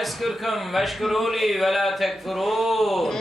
eskürküm veşkuruli ve la tekfurun.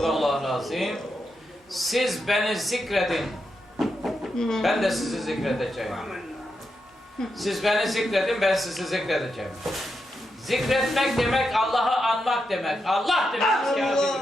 Sallallahu azim. Siz beni zikredin. Ben de sizi zikredeceğim. Siz beni zikredin, ben sizi zikredeceğim. Zikretmek demek Allah'ı anmak demek. Allah demeniz kafidir.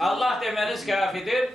Allah demeniz kafidir.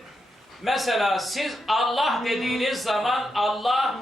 Mesela siz Allah dediğiniz zaman Allah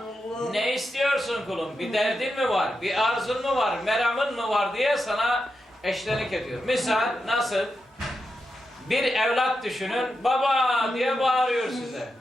ne istiyorsun kulum? Bir derdin mi var? Bir arzun mu var? Meramın mı var diye sana eşlenik ediyor. Misal nasıl? Bir evlat düşünün. Baba diye bağırıyor size.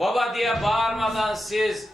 Baba diye bağırmadan siz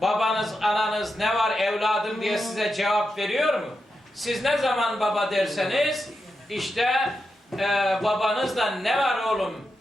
babanız, ananız ne var evladım diye size cevap veriyor mu? Siz ne zaman baba derseniz işte e, babanızdan ne var oğlum?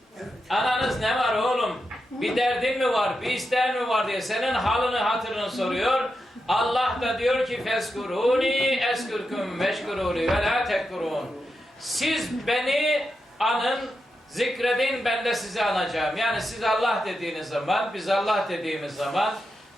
Ananız ne var oğlum? Bir derdin mi var? Bir isteğin mi var diye senin halını hatırını soruyor. Allah da diyor ki feskuruni eskurkum meşkuruni ve la tekkurun. Siz beni anın zikredin ben de sizi anacağım. Yani siz Allah dediğiniz zaman biz Allah dediğimiz zaman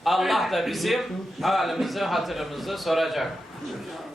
Allah da bizim halimizi hatırımızı soracak.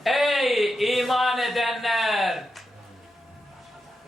Ey iman edenler!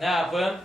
Ne yapın?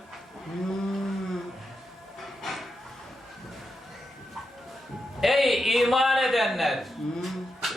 Ey iman edenler!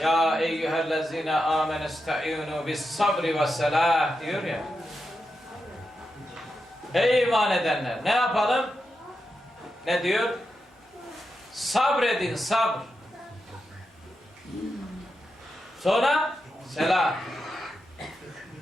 Ya eyyühellezine amen esta'inu bis sabri ve selah diyor ya. Ey iman edenler! Ne yapalım? Ne diyor? Sabredin sabr. Sonra selam.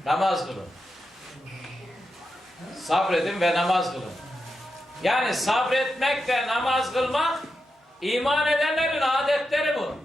Namaz kılın. Sabredin ve namaz kılın. Yani sabretmek ve namaz kılmak iman edenlerin adetleri bu.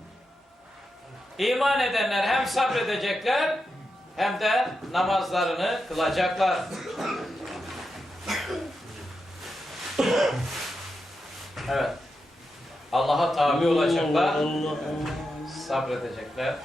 İman edenler hem sabredecekler hem de namazlarını kılacaklar. Evet. Allah'a tabi olacaklar, sabredecekler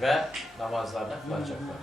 ve namazlarını kılacaklar.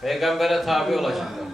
Peygambere tabi olacaklar.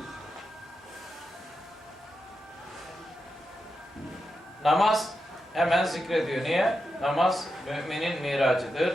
Namaz hemen zikrediyor. Niye? Namaz müminin miracıdır.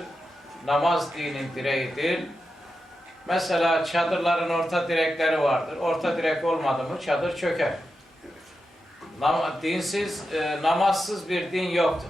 Namaz dinin direğidir. Mesela çadırların orta direkleri vardır. Orta direk olmadı mı çadır çöker. Dinsiz, e, namazsız bir din yoktur.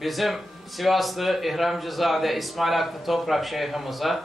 Bizim Sivaslı İhramcızade İsmail Hakkı Toprak Şeyhimize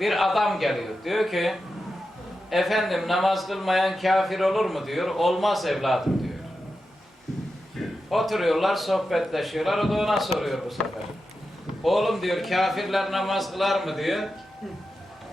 bir adam geliyor. Diyor ki efendim namaz kılmayan kafir olur mu diyor. Olmaz evladım. Oturuyorlar, sohbetleşiyorlar. O da ona soruyor bu sefer. Oğlum diyor, kafirler namaz kılar mı diyor.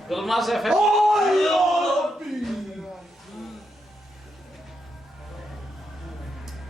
Kılmaz efendim.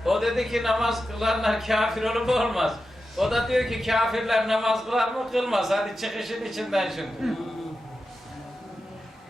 O dedi ki namaz kılanlar kafir olup olmaz. O da diyor ki kafirler namaz kılar mı? Kılmaz. Hadi çıkışın içinden şimdi.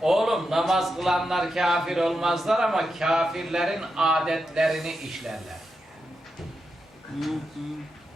Oğlum namaz kılanlar kafir olmazlar ama kafirlerin adetlerini işlerler.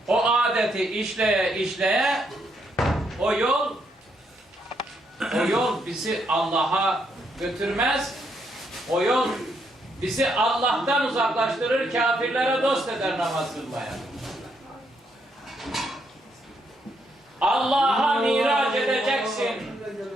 O adeti işleye işleye o yol o yol bizi Allah'a götürmez. O yol bizi Allah'tan uzaklaştırır, kafirlere dost eder namaz kılmaya. Allah'a miraç edeceksin.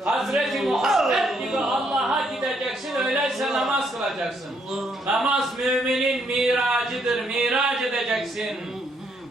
Hazreti Muhammed gibi Allah'a gideceksin, öyleyse namaz kılacaksın. Namaz müminin miracıdır, miraç edeceksin.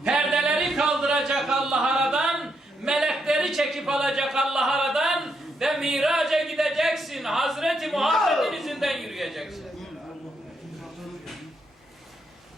Perdeleri kaldıracak Allah aradan, melekleri çekip alacak Allah aradan ve miraca gideceksin. Hazreti Muhammed'in izinden yürüyeceksin.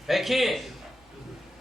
Peki,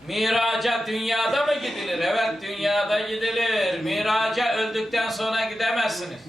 miraca dünyada mı gidilir? Evet, dünyada gidilir. Miraca öldükten sonra gidemezsiniz.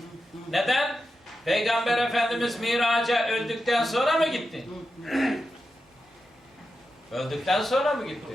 Neden? Peygamber Efendimiz miraca öldükten sonra mı gitti? öldükten sonra mı gitti?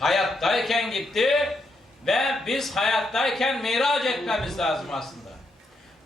Hayattayken gitti ve biz hayattayken miraç etmemiz lazım aslında.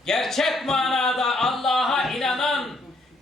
Gerçek manada Allah'a inanan,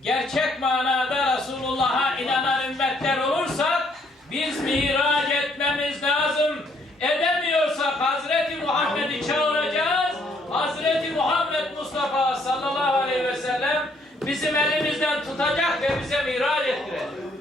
gerçek manada Resulullah'a inanan ümmetler olursak biz miraç etmemiz lazım. Edemiyorsak Hazreti Muhammed'i çağıracağız. Hazreti Muhammed Mustafa sallallahu aleyhi ve sellem bizim elimizden tutacak ve bize miraç ettirecek.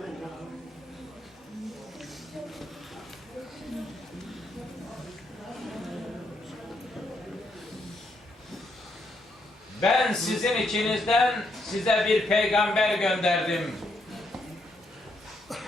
Ben sizin içinizden size bir peygamber gönderdim.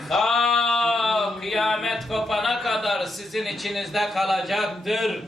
Ta kıyamet kopana kadar sizin içinizde kalacaktır.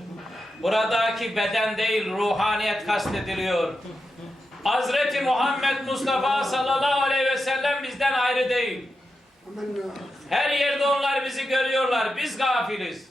Buradaki beden değil ruhaniyet kastediliyor. Hazreti Muhammed Mustafa sallallahu aleyhi ve sellem bizden ayrı değil. Her yerde onlar bizi görüyorlar. Biz gafiliz.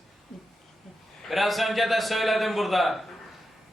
Biraz önce de söyledim burada.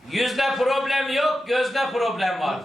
Yüzde problem yok, gözde problem var.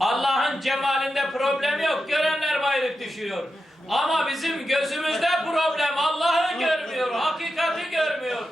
Allah'ın cemalinde problem yok, görenler bayılıp düşüyor. Ama bizim gözümüzde problem, Allah'ı görmüyor, hakikati görmüyor.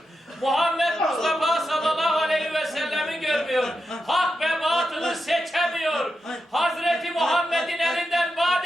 Muhammed Mustafa sallallahu aleyhi ve sellemi görmüyor. Hak ve batılı seçemiyor. Hazreti Muhammed'in elinden badelerini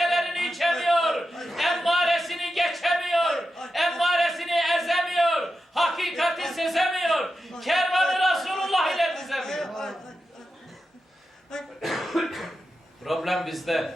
Problem bizde.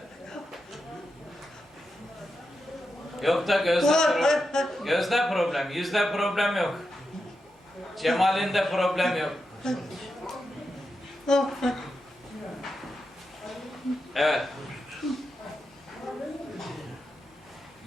Yok da gözde problem. Gözde problem, yüzde problem yok. Cemalinde problem yok. Evet.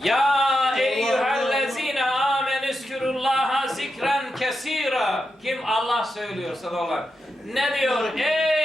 Ya eyyühellezine amenüskürullaha zikren kesira. Kim Allah söylüyor sallallahu Ne diyor? Ey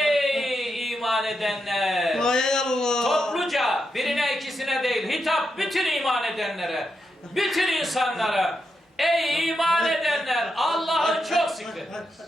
edenler. Hay Allah. Topluca birine ikisine değil hitap bütün iman edenlere, bütün insanlara. Ey iman edenler Allah'ı çok zikrediniz.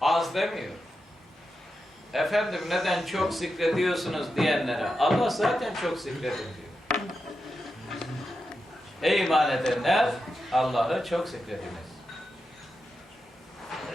Az demiyor. Efendim neden çok zikrediyorsunuz diyenlere Allah zaten çok zikredin diyor. Ey iman edenler Allah'ı çok zikrediniz.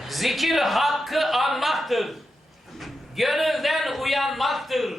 Zikir hakkı anmaktır. Gönülden uyanmaktır.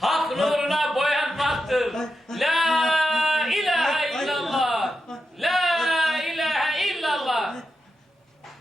Hak nuruna boyanmaktır. La ilahe illallah. La ilahe illallah.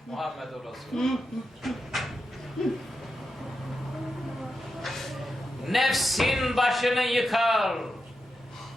Muhammedur Resulullah. Nefsin başını yıkar.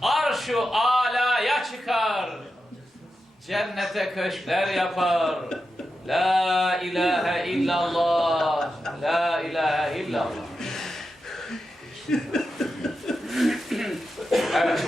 Arşu alaya çıkar. Cennete köşkler yapar. La ilahe illallah. La ilahe illallah. Evet.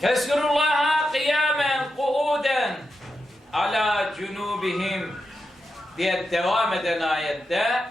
Feskurullaha kıyamen kuuden ala cunubihim diye devam eden ayette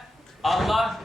Allah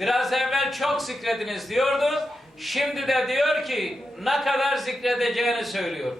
biraz evvel çok zikrediniz diyordu. Şimdi de diyor ki ne kadar zikredeceğini söylüyor.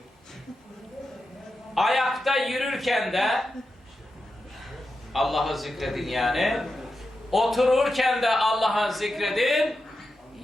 Ayakta yürürken de Allah'ı zikredin yani. Otururken de Allah'ı zikredin.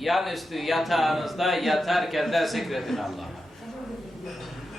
Yan üstü yatağınızda yatarken de zikredin Allah'ı.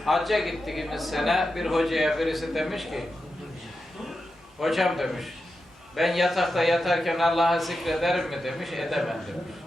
Hacca gittiğimiz sene bir hocaya birisi demiş ki Hocam demiş ben yatakta yatarken Allah'ı zikrederim mi demiş edemem demiş.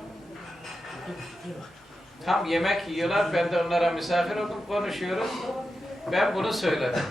Tam yemek yiyorlar ben de onlara misafir olup konuşuyoruz. Ben bunu söyledim.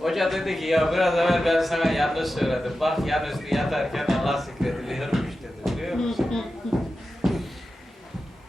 Hoca dedi ki ya biraz evvel ben sana yanlış söyledim. Bak yan üstü yatarken Allah zikrediliyormuş dedi biliyor musun?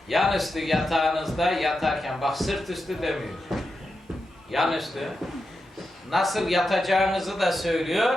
Yan üstü yatağınızda yatarken bak sırt üstü demiyor. Yan üstü. Nasıl yatacağınızı da söylüyor.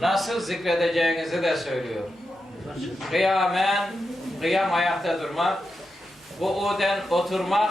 Nasıl zikredeceğinizi de söylüyor. Kıyamen, kıyam ayakta durmak. Bu'uden oturmak.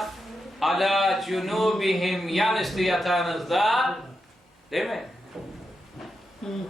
Ala cunubihim yan üstü yatağınızda. Değil mi?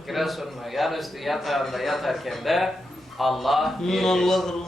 Kira sunma. Yan üstü yatağında yatarken de Allah diyeceğiz. Allah Allah.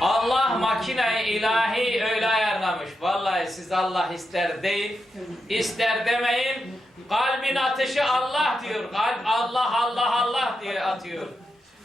Allah makine ilahi öyle ayarlamış. Vallahi siz Allah ister değil, ister demeyin. Kalbin atışı Allah diyor. Kalp Allah Allah Allah diye atıyor.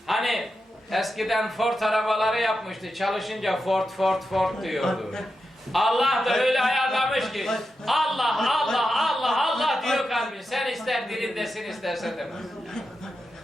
Hani eskiden Ford arabaları yapmıştı. Çalışınca Ford Ford Ford diyordu. Allah da öyle ayarlamış ki Allah Allah Allah Allah diyor kalbin. Sen ister dilindesin istersen deme.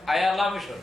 Ayarlamış onu.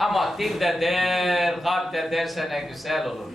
Ama dilde der, kalpte derse ne güzel olur.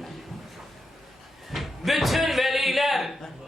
Bütün veliler,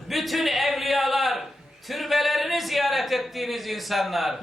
bütün evliyalar, türbelerini ziyaret ettiğiniz insanlar,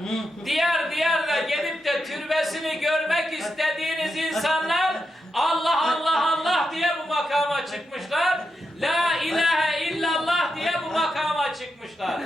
diğer diğer de gelip de türbesini görmek istediğiniz insanlar, Allah Allah Allah diye bu makama çıkmışlar. La ilahe illallah diye bu makama çıkmışlar.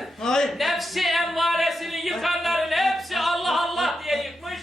Nefsi emmaresini yıkanların hepsi Allah Allah diye yıkmış.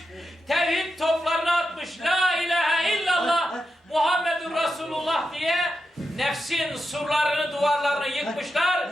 Tevhid toplarını atmış. La ilahe illallah Muhammedun Resulullah diye nefsin surlarını duvarlarını yıkmışlar.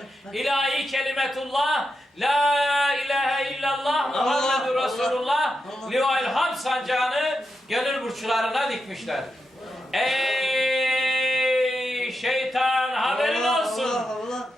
İlahi kelimetullah La ilahe illallah Muhammedun Resulullah Livail Hamd sancağını gönül burçlarına dikmişler. Ey şeytan haberin olsun.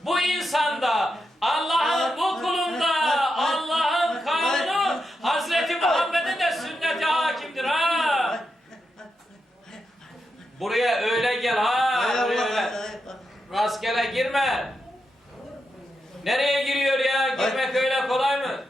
Bu insanda Allah'ın bu kulunda Allah'ın kanunu Hazreti Muhammed'in de sünneti hakimdir ha. Buraya öyle gel ha. Buraya öyle. Rastgele girme. Nereye giriyor ya? Girmek öyle kolay mı?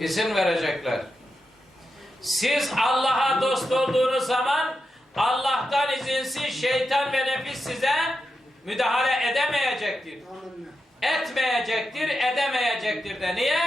İzin verecekler. Siz Allah'a dost olduğunuz zaman Allah'tan izinsiz şeytan ve nefis size müdahale edemeyecektir. Etmeyecektir, edemeyecektir de. Niye?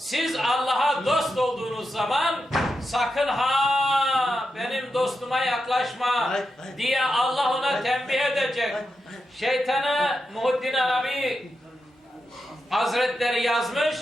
Siz Allah'a dost olduğunuz zaman sakın ha benim dostuma yaklaşma diye Allah ona tembih edecek. Şeytanı Muhiddin Arabi Hazretleri yazmış.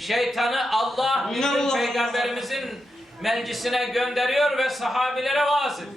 Şeytanı Allah Allah. peygamberimizin meclisine gönderiyor ve sahabilere vaaz ediyor.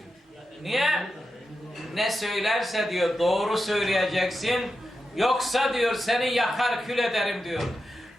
Niye? Ne söylerse diyor doğru söyleyeceksin. Yoksa diyor seni yakar kül ederim diyor.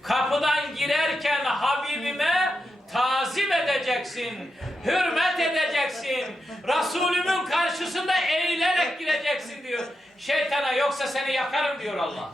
Kapıdan girerken Habibime tazim edeceksin. Hürmet edeceksin. Resulümün karşısında eğilerek gireceksin diyor. Şeytana yoksa seni yakarım diyor Allah.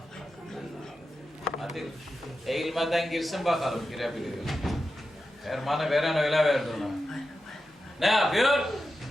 Hadi eğilmeden girsin bakalım girebiliyor. Fermanı veren öyle verdi ona. Ne yapıyor?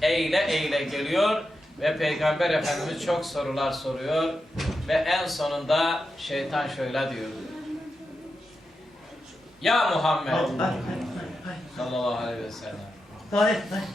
Eyle eyle geliyor ve Peygamber Efendimiz çok sorular soruyor ve en sonunda şeytan şöyle diyor. Ya Muhammed sallallahu aleyhi ve sellem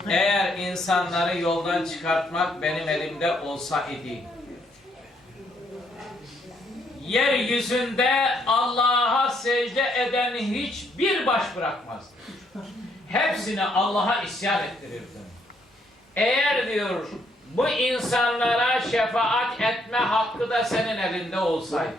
eğer insanları yoldan çıkartmak benim elimde olsa idi yeryüzünde Allah'a secde eden hiçbir baş bırakmaz. Hepsini Allah'a isyan ettirirdim. Eğer diyor bu insanlara şefaat etme hakkı da senin elinde olsaydı.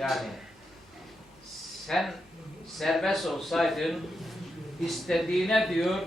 Yani sen serbest olsaydın istediğine diyor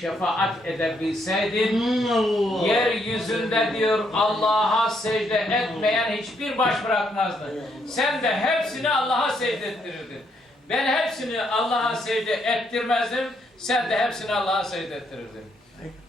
şefaat edebilseydin Hmm. Yeryüzünde diyor Allah'a secde etmeyen hiçbir baş bırakmazdı. Sen de hepsini Allah'a secde ettirirdin. Ben hepsini Allah'a secde ettirmezdim. Sen de hepsini Allah'a secde ettirirdin.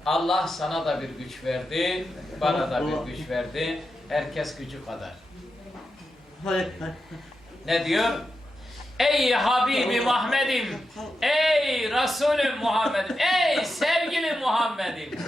Allah sana da bir güç verdi, bana da bir güç verdi. Herkes gücü kadar. Ne diyor? Ey Habibi Muhammed'im, ey Resulüm Muhammed'im, ey sevgili Muhammed'im.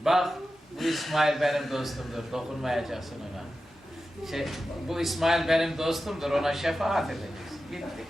Bak bu İsmail benim dostumdur, dokunmayacaksın ona. Şey, bu İsmail benim dostumdur, ona şefaat edeceksin. Bitti.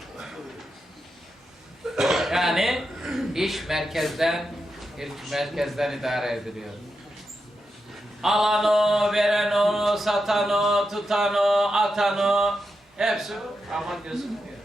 Yani iş merkezden, ilk merkezden idare ediliyor. Alan o, veren o, satan. Hepsi ama gözükmüyor.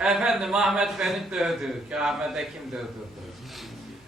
Efendim Ahmet beni dövdü. Ki Ahmet'e kim dövdürdü?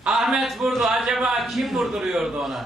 Ahmet vurdu. Acaba kim vurduruyordu ona?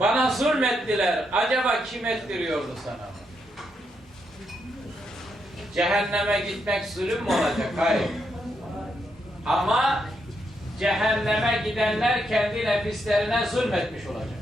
Bana zulmettiler. Acaba kim ettiriyordu sana? Cehenneme gitmek zulüm mü olacak? Hayır. Ama cehenneme gidenler kendi nefislerine zulmetmiş olacaklar.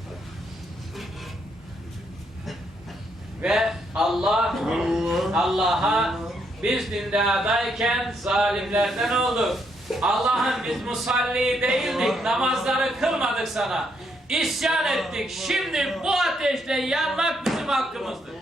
Ve Allah Allah'a biz dünyadayken zalimlerden olduk. Allah'ım biz musalli değildik, namazları kılmadık sana. İsyan ettik. Şimdi bu ateşte yanmak bizim hakkımızdır.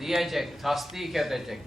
Diyecek, tasdik edecek.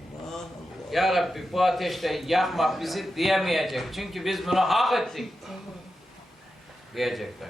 Ya Rabbi bu ateşte yakmak bizi diyemeyecek. Çünkü biz bunu hak ettik. Diyecekler.